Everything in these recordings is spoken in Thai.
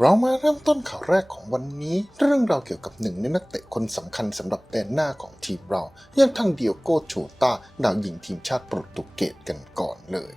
เรามาเริ่มต้นข่าวแรกของวันนี้ เรื่องราวเกี่ยวกับหนึ่งในนักเตะคนสำคัญสำหรับแดนหน้าของทีมเราอย่างทางเดียโกโชตาดาวยิงทีมชาติโปรตุเกสกันก่อนเลย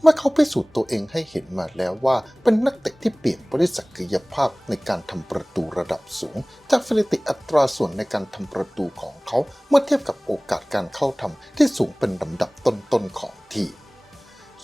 เมื่อเขาพิสูจน์ตัวเองให้เห็นมาแล้วว่าเป็นนักเตะที่เปลี่ยนไปด้วยศักยภาพในการทำประตูระดับสูง จากสถิติอัตราส่วนในการทำประตูของเขาเมื่อเทียบกับโอกาสการเข้าทำที่สูงเป็นลำดับต้นๆของทีม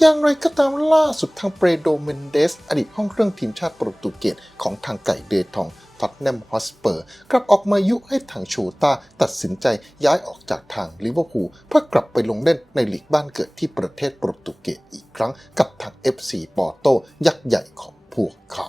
อย่างไรก็ตามล่าสุดทางเปโดเมนเดส อดีตห้องเครื่องทีมชาติโปรตุเกสของทางไก่เดทองท็อตแนมฮอสเปอร์ กลับออกมายุให้ทางโชต้าตัดสินใจย้ายออกจากทางลิเวอร์พูลเพื่อกลับไปลงเล่นในลีกบ้านเกิดที่ประเทศโปรตุเกสอีกครั้งกับทาง FC ปอร์โตยักษ์ใหญ่ของพวกเขา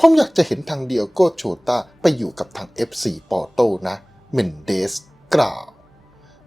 ผมอยากจะเห็นทางเดียโกโชต้าไปอยู่กับทาง FC ปอร์โตนะเมนเดสกล่าว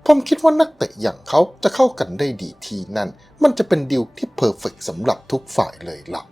ผมคิดว่านักเตะอย่างเขาจะเข้ากันได้ดีทีนั่น มันจะเป็นดีลที่เพอร์เฟกสำหรับทุกฝ่ายเลยล่ะ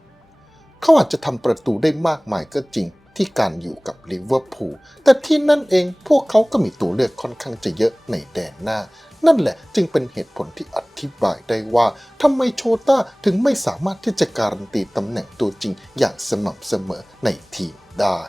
เขาอาจจะทำประตูได้มากมายก็จริงที่การอยู่กับลิเวอร์พูลแต่ที่นั่นเองพวกเขาก็มีตัวเลือกค่อนข้างจะเยอะในแดนหน้า นั่นแหละจึงเป็นเหตุผลที่อธิบายได้ว่าทำไมโชต้าถึงไม่สามารถที่จะการันตีตำแหน่งตัวจริงอย่างสม่ำเสมอในทีมได้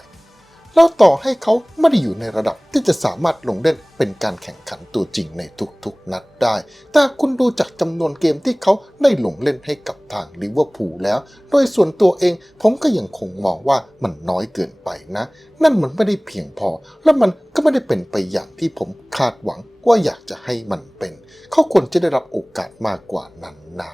แล้วต่อให้เขาไม่ได้อยู่ในระดับที่จะสามารถลงเล่นเป็นการแข่งขันตัวจริงในทุกๆ นัดได้ แต่คุณดูจากจำนวนเกมที่เขาได้ลงเล่นให้กับทางลิเวอร์พูลแล้ว โดยส่วนตัวเองผมก็ยังคงมองว่ามันน้อยเกินไปนะ นั่นมันไม่ได้เพียงพอ และมันก็ไม่ได้เป็นไปอย่างที่ผมคาดหวังว่าอยากจะให้มันเป็น เขาควรจะได้รับโอกาสมากกว่านั้นนะ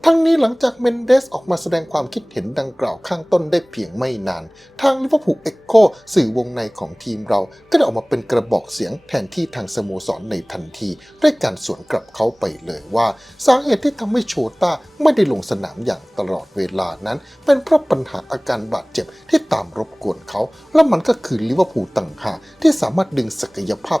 ทั้งนี้หลังจากเมนเดสออกมาแสดงความคิดเห็นดังกล่าวข้างต้นได้เพียงไม่นาน ทางลิเวอร์พูลเอ็กโคสื่อวงในของทีมเรา ก็ได้ออกมาเป็นกระบอกเสียงแทนที่ทางสโมสรในทันที ด้วยการสวนกลับเขาไปเลยว่า สาเหตุที่ทำให้โชต้าไม่ได้ลงสนามอย่างตลอดเวลานั้น เป็นเพราะปัญหาอาการบาดเจ็บที่ตามรบกวนเขา และมันก็คือลิเวอร์พูลต่างหากที่สามารถดึงศักยภาพ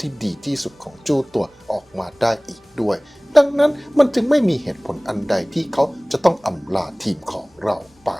ที่ดีที่สุดของจูตัวออกมาได้อีกด้วย ดังนั้นมันจึงไม่มีเหตุผลอันใดที่เขาจะต้องอำลาทีมของเราไป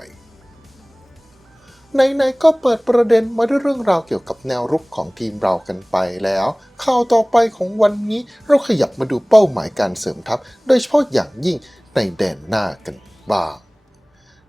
ในๆก็เปิดประเด็นมาด้วยเรื่องราวเกี่ยวกับแนวรุกของทีมเรากันไปแล้ว ข่าวต่อไปของวันนี้เราขยับมาดูเป้าหมายการเสริมทัพ โดยเฉพาะอย่างยิ่งในแดนหน้ากันบ้าง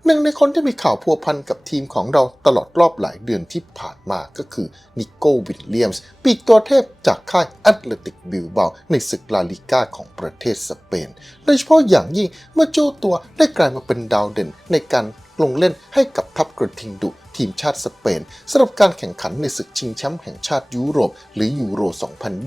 หนึ่งในคนที่มีข่าวพัวพันกับทีมของเราตลอดรอบหลายเดือนที่ผ่านมาก็คือนิโก้วิลเลียมส์ปีกตัวเทพจากค่ายแอตเลติกบิลเบาในศึกลาลิก้าของประเทศสเปน โดยเฉพาะอย่างยิ่งเมื่อโจตัวได้กลายมาเป็นดาวเด่นในการลงเล่นให้กับทัพกระทิงดุทีมชาติสเปนสำหรับการแข่งขันในศึกชิงแชมป์แห่งชาติยุโรป หรือยูโร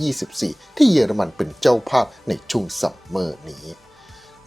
2024 ที่เยอรมันเป็นเจ้าภาพในช่วงซัมเมอร์นี้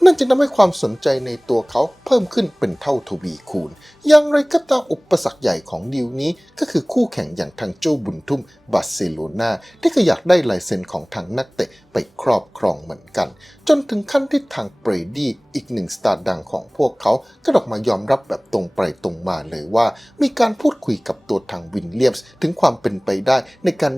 นั่นจะทำให้ความสนใจในตัวเขาเพิ่มขึ้นเป็นเท่าทวีคูณ อย่างไรก็ตามอุปสรรคใหญ่ของดีลนี้ก็คือคู่แข่งอย่างทางโจบุนทุ่มบาร์เซโลนาที่ก็อยากได้ลายเซ็นของทางนักเตะไปครอบครองเหมือนกัน จนถึงขั้นที่ทางเบรดี้อีกหนึ่งสตาร์ดังของพวกเขาก็ออกมายอมรับแบบตรงไปตรงมาเลยว่า มีการพูดคุยกับตัวทางวินเลียมส์ถึงความเป็นไปได้ในการ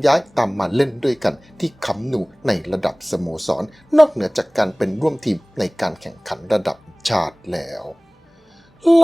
ย้ายตามมาเล่นด้วยกัน ที่คัมนูในระดับสโมสรนอกเหนือจากการเป็นร่วมทีมในการแข่งขันระดับชาติแล้ว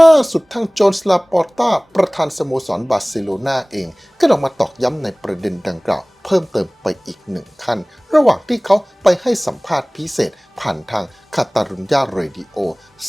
ล่าสุดทางโจนสลาปอร์ตาประธานสโมสรบาร์เซโลนาเองก็ออกมาตอกย้ำในประเด็นดังกล่าว เพิ่มเติมไปอีกหนึ่งขั้น ระหว่างที่เขาไปให้สัมภาษณ์พิเศษ ผ่านทางคาตาลุญญาเรดิโอ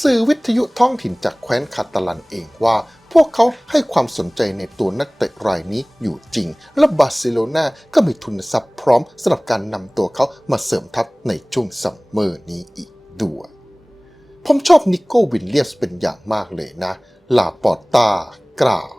สื่อวิทยุท้องถิ่นจากแคว้นคาตาลันเองว่าพวกเขาให้ความสนใจในตัวนักเตะรายนี้อยู่จริง และบาร์เซโลนาก็มีทุนทรัพย์พร้อมสำหรับการนำตัวเขามาเสริมทัพในช่วงซัมเมอร์นี้อีกด้วย ผมชอบนิโก้วินเลียมส์เป็นอย่างมากเลยนะ ลาปอร์ตากล่าว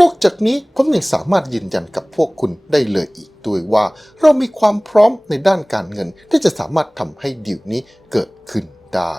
นอกจากนี้ผมยังสามารถยืนยันกับพวกคุณได้เลยอีกด้วยว่า เรามีความพร้อมในด้านการเงินที่จะสามารถทำให้ดิวนี้เกิดขึ้นได้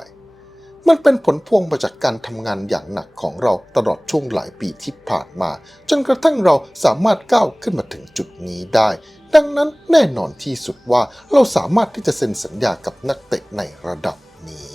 มันเป็นผลพวงมาจากการทำงานอย่างหนักของเราตลอดช่วงหลายปีที่ผ่านมา จนกระทั่งเราสามารถก้าวขึ้นมาถึงจุดนี้ได้ ดังนั้นแน่นอนที่สุดว่าเราสามารถที่จะเซ็นสัญญากับนักเตะในระดับนี้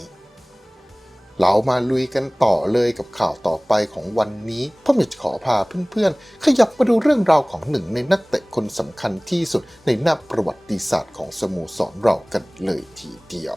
เรามาลุยกันต่อเลยกับข่าวต่อไปของวันนี้ผมอยากจะขอพาเพื่อนๆ ขยับมาดูเรื่องราวของหนึ่งในนักเตะคนสำคัญที่สุดในหน้าประวัติศาสตร์ของสโมสรเรากันเลยทีเดียว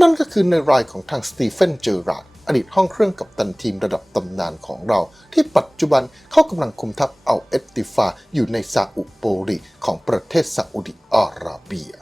นั่นก็คือในรายของทางสตีเฟนเจอราร์ดอดีตห้องเครื่องกับตันทีมระดับตำนานของเรา ที่ปัจจุบันเขากำลังคุมทัพเอาเอตติฟาอยู่ในซาอุโปรีของประเทศซาอุดิอาระเบีย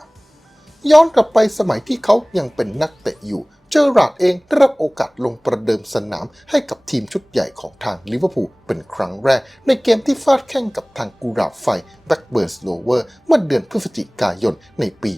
ย้อนกลับไปสมัยที่เขายังเป็นนักเตะอยู่ เจอราดเองได้รับโอกาสลงประเดิมสนามให้กับทีมชุดใหญ่ของทางลิเวอร์พูลเป็นครั้งแรก ในเกมที่ฟาดแข่งกับทางกูราบไฟแบ็กเบิร์สโลเวอร์เมื่อเดือนพฤศจิกายนในปี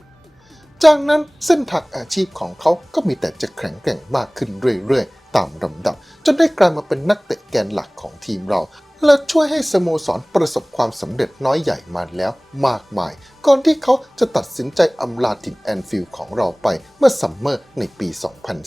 1998จากนั้นเส้นทางอาชีพของเขาก็มีแต่จะแข็งแกร่งมากขึ้นเรื่อยๆ ตามลำดับ จนได้กลายมาเป็นนักเตะแกนหลักของทีมเรา และช่วยให้สโมสรประสบความสำเร็จน้อยใหญ่มาแล้วมากมาย ก่อนที่เขาจะตัดสินใจอำลาถิ่นแอนฟิลด์ของเราไปเมื่อซัมเมอร์ในปี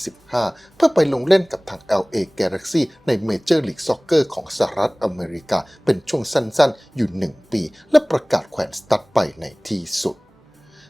2015 เพื่อไปลงเล่นกับทาง LA Galaxy ในเมเจอร์ลีกซ็อกเกอร์ของสหรัฐอเมริกา เป็นช่วงสั้นๆ อยู่ 1 ปี และประกาศแขวนสตัดไปในที่สุด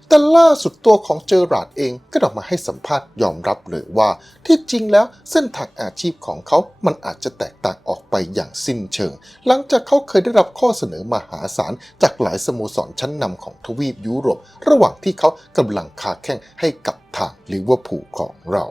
แต่ล่าสุดตัวของเจอราร์ดเองก็ออกมาให้สัมภาษณ์ยอมรับเลยว่า ที่จริงแล้วเส้นทางอาชีพของเขา มันอาจจะแตกต่างออกไปอย่างสิ้นเชิง หลังจากเขาเคยได้รับข้อเสนอมหาศาลจากหลายสโมสรชั้นนำของทวีปยุโรป ระหว่างที่เขากำลังคาแข่งให้กับทางลิเวอร์พูลของเรา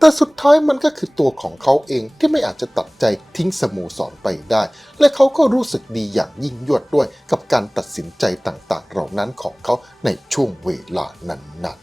แต่สุดท้ายมันก็คือตัวของเขาเองที่ไม่อาจจะตัดใจทิ้งสโมสรไปได้ และเขาก็รู้สึกดีอย่างยิ่งยวดด้วยกับการตัดสินใจต่างๆ เหล่านั้นของเขาในช่วงเวลานั้น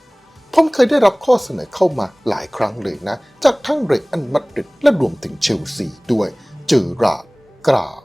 ๆผมเคยได้รับข้อเสนอเข้ามาหลายครั้งเลยนะ จากทั้งเรอัลมาดริดและรวมถึงเชลซีด้วย เจอราดกล่าว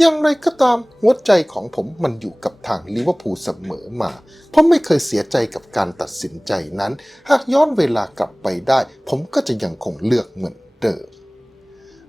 อย่างไรก็ตามหัวใจของผมมันอยู่กับทางลิเวอร์พูลเสมอมาผมไม่เคยเสียใจกับการตัดสินใจนั้น หากย้อนเวลากลับไปได้ ผมก็จะยังคงเลือกเหมือนเดิม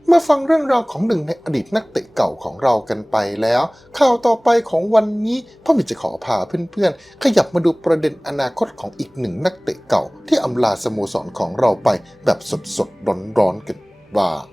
เมาฟังเรื่องราวของหนึ่งในอดีตนักเตะเก่าของเรากันไปแล้ว ข่าวต่อไปของวันนี้พ่อมิจะขอพาเพื่อนๆ ขยับมาดูประเด็นอนาคตของอีกหนึ่งนักเตะเก่า ที่อำลาสโมสรของเราไปแบบสดๆร้อนๆกันบ้าง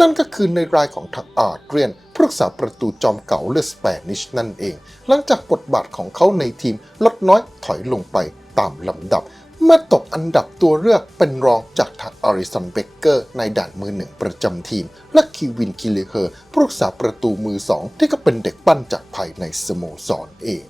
นั่นก็คือในรายของทางอาร์เดรียน ผู้รักษาประตูจอมเก่าเลือดสเปนิชนั่นเอง หลังจากบทบาทของเขาในทีมลดน้อยถอยลงไปตามลำดับ เมื่อตกอันดับตัวเลือกเป็นรองจากทางอาริสันเบเกอร์ในด่านมือหนึ่งประจำทีม และคีวินกิเลเฮอร์ผู้รักษาประตูมือสองที่ก็เป็นเด็กปั้นจากภายในสโมสรเอง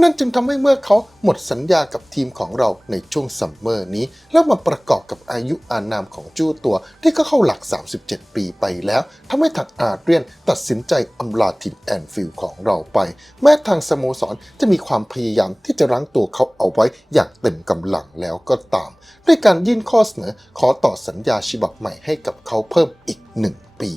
นั่นจึงทำให้เมื่อเขาหมดสัญญากับทีมของเราในช่วงซัมเมอร์นี้ แล้วมาประกอบกับอายุอานามของจู้ตัวที่ก็เข้าหลัก 37 ปีไปแล้วทำให้ทางอาเดรียนตัดสินใจอำลาถิ่นแอนฟิลด์ของเราไป แม้ทางสโมสรจะมีความพยายามที่จะรั้งตัวเขาเอาไว้อย่างเต็มกำลังแล้วก็ตาม ด้วยการยื่นข้อเสนอขอต่อสัญญาฉบับใหม่ให้กับเขาเพิ่มอีกหนึ่งปี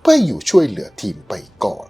เพื่ออยู่ช่วยเหลือทีมไปก่อน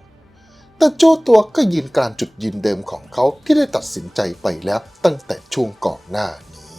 แต่โจ้ตัวก็ยืนกานจุดยืนเดิมของเขาที่ได้ตัดสินใจไปแล้วตั้งแต่ช่วงก่อนหน้านี้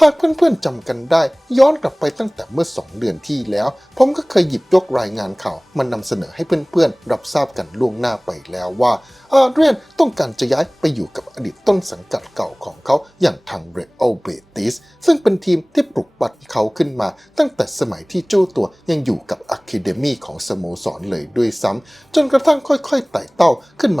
หากเพื่อนๆจำกันได้ ย้อนกลับไปตั้งแต่เมื่อ 2 เดือนที่แล้ว ผมก็เคยหยิบยกรายงานข่าวมานำเสนอให้เพื่อนๆ รับทราบกันล่วงหน้าไปแล้วว่า อาเดรียนต้องการจะย้ายไปอยู่กับอดีตต้นสังกัดเก่าของเขาอย่างทางเรอัลเบติสซึ่งเป็นทีมที่ปลุก ปั่นเขาขึ้นมา ตั้งแต่สมัยที่โจ้ตัวยังอยู่กับอะคาเดมีของสโมสรเลยด้วยซ้ำจนกระทั่งค่อยๆไต่เต้าขึ้นม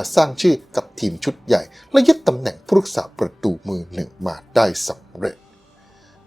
าสร้างชื่อกับทีมชุดใหญ่ และยึดตำแหน่งผู้รักษาประตูมือหนึ่งมาได้สำเร็จ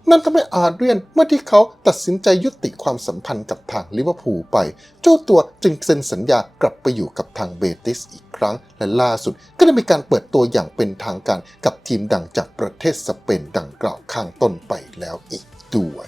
นั่นทำให้อาเดรียนเมื่อที่เขาตัดสินใจยุติความสัมพันธ์กับทางลิเวอร์พูลไป เจ้าตัวจึงเซ็นสัญญากลับไปอยู่กับทางเบติสอีกครั้ง และล่าสุดก็ได้มีการเปิดตัวอย่างเป็นทางการกับทีมดังจากประเทศสเปนดังกล่าวข้างต้นไปแล้วอีก ด้วย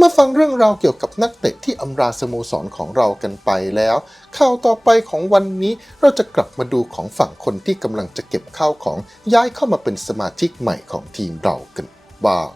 มาฟังเรื่องราวเกี่ยวกับนักเตะที่อำราสโมสรของเรากันไปแล้ว ข่าวต่อไปของวันนี้เราจะกลับมาดูของฝั่งคนที่กำลังจะเก็บข้าวของย้ายเข้ามาเป็นสมาชิกใหม่ของทีมเรากันบ้าง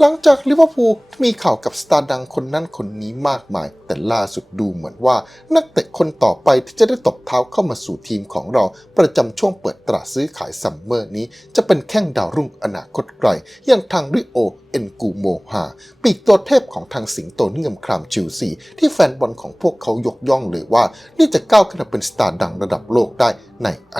หลังจากลิเวอร์พูลมีข่าวกับสตาร์ดังคนนั้นคนนี้มากมาย แต่ล่าสุดดูเหมือนว่า นักเตะคนต่อไปที่จะได้ตบเท้าเข้ามาสู่ทีมของเรา ประจำช่วงเปิดตลาดซื้อขายซัมเมอร์นี้ จะเป็นแข้งดาวรุ่งอนาคตไกลอย่างทางริโอเอ็นกูโมฮาปีกตัวเทพของทางสิงโตเงียมครามจิวซี ที่แฟนบอลของพวกเขายกย่องเลยว่า นี่จะก้าวขึ้นมาเป็นสตาร์ดังระดับโลกได้ในอ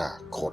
นาคต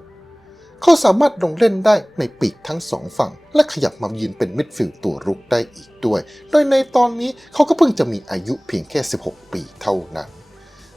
เขาสามารถลงเล่นได้ในปีกทั้งสองฝั่ง และขยับมายืนเป็นมิดฟิลด์ตัวรุกได้อีกด้วย โดยในตอนนี้เขาก็เพิ่งจะมีอายุเพียงแค่ 16 ปีเท่านั้น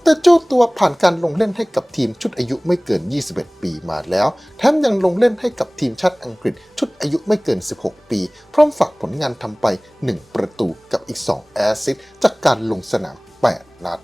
แต่เจ้าตัวผ่านการลงเล่นให้กับทีมชุดอายุไม่เกิน 21 ปีมาแล้ว แถมยังลงเล่นให้กับทีมชาติอังกฤษ ชุดอายุไม่เกิน 16 ปี พร้อมฝากผลงานทำไป 1 ประตูกับอีก 2 แอสซิสต์จากการลงสนาม 8 นัด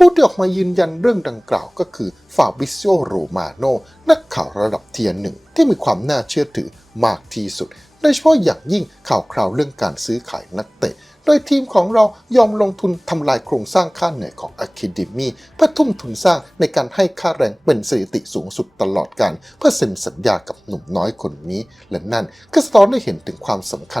ผู้ที่ออกมายืนยันเรื่องดังกล่าวก็คือฟาบิซิโอโรมาโนนักข่าวระดับเทียร์หนึ่งที่มีความน่าเชื่อถือมากที่สุด โดยเฉพาะอย่างยิ่งข่าวคราวเรื่องการซื้อขายนักเตะ โดยทีมของเรายอมลงทุนทำลายโครงสร้างค่าเหนื่อยของ Academy เพื่อทุ่มทุนสร้างในการให้ค่าแรงเป็นสถิติสูงสุดตลอดการ เพื่อเซ็นสัญญากับหนุ่มน้อยคนนี้ และนั่นก็สะท้อนให้เห็นถึงความสำคั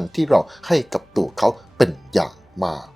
ญที่เราให้กับตัวเขาเป็นอย่างมาก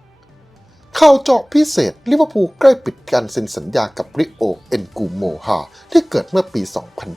ข่าวเจาะพิเศษ ลิเวอร์พูลใกล้ปิดการเซ็นสัญญากับริโอเอนกูโมฮาที่เกิดเมื่อปี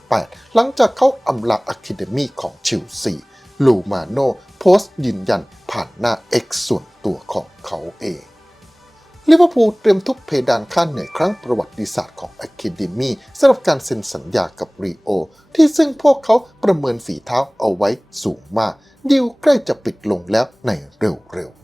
2008 หลังจากเขาอำลาอะคาเดมีของชิลซีลูมาโนโพสต์ยืนยันผ่านหน้า X ส่วนตัวของเขาเองลิเวอร์พูลเตรียมทุบเพดานค่าเหนื่อยครั้งประวัติศาสตร์ของอะคาเดมีสำหรับการเซ็นสัญญากับริโอที่ซึ่งพวกเขาประเมินฝีเท้าเอาไว้สูงมาก ดิวใกล้จะปิดลงแล้วในเร็วๆ